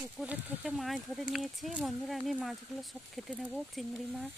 পুকুরের থেকে মাছ ধরে নিয়েছি। বন্ধুরা আমি মাছগুলো সব কেটে নেব চিংড়ি মাছ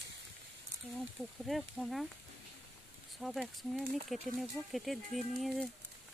এবং পুকুরের পোনা সব একসঙ্গে আমি কেটে নেব কেটে ধুয়ে নিয়ে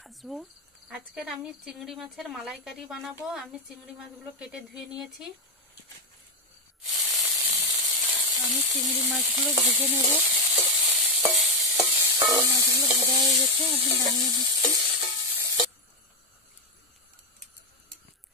আসব। আজকের আমি চিংড়ি মাছের মালাইকারি বানাবো। আমি চিংড়ি মাছগুলো কেটে ধুয়ে নিয়েছি। আমি চিংড়ি মাছগুলো ভেজে নেব। মাছগুলো ভাজা হয়ে গেছে আমি নামিয়ে দিচ্ছি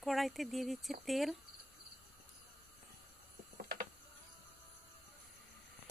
কড়াইতে দিয়ে দিচ্ছি তেল।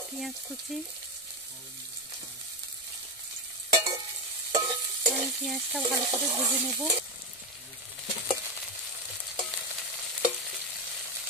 পেঁয়াজ কুচি। আমি পেঁয়াজটা ভালো করে ভেজে নেব।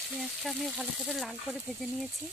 পেঁয়াজটা আমি ভালো করে লাল করে ভেজে নিয়েছি।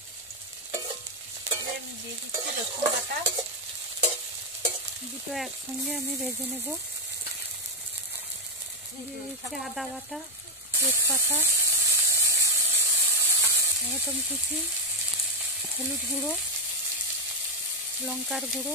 আমি দিয়ে দিচ্ছি রসুন বাটা। দুটো একসঙ্গে আমি ভেজে নেব। আদা বাটা। তেজপাতা টমেটো কুচি হলুদ গুঁড়ো, লঙ্কার গুঁড়ো,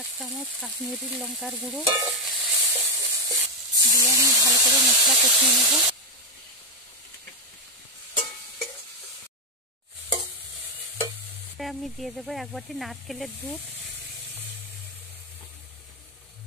এক চামচ কাশ্মীরি লঙ্কার গুঁড়ো। দিয়ে আমি ভালো করে মশলা কষিয়ে নেব। আমি দিয়ে দেবো এক বাটি নারকেলের দুধ।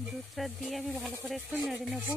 দুধটা দিয়ে আমি ভালো করে একটু নেড়ে নেব।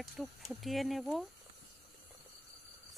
একটু ফুটিয়ে নেব।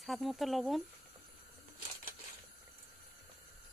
স্বাদ মতো লবণ।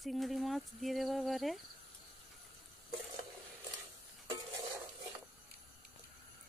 চিংড়ি মাছ দিয়ে দেবো এবারে।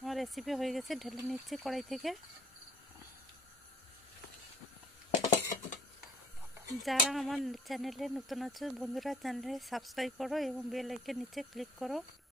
আমার রেসিপি হয়ে গেছে ঢেলে নিচ্ছি কড়াই থেকে। যারা আমার চ্যানেলে নতুন আছে বন্ধুরা চ্যানেলে সাবস্ক্রাইব করো এবং বেল আইকন নিচে ক্লিক করো